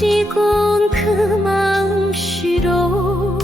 지곤 그 마음 시로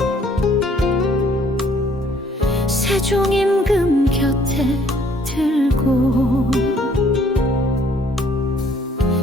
세종임금 곁에 들고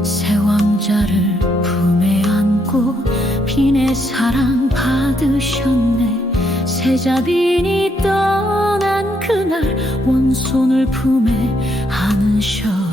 세왕자를 품에 안고 빈의 사랑 받으셨네. 세자빈이 떠난 그날 원손을 품에 안으셨네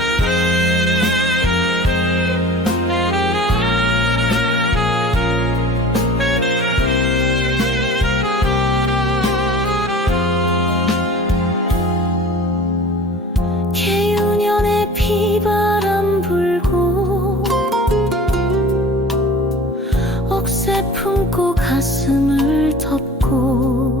덮고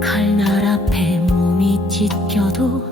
칼날 앞에 몸이 찢겨도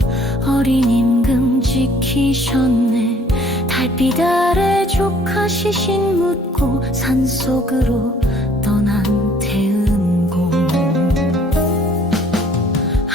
어린 임금 지키셨네. 달빛 아래 조카 시신 묻고 산속으로 떠난 대음공.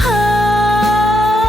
아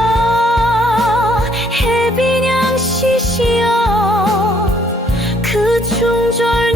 해빈양 시시여 그 충절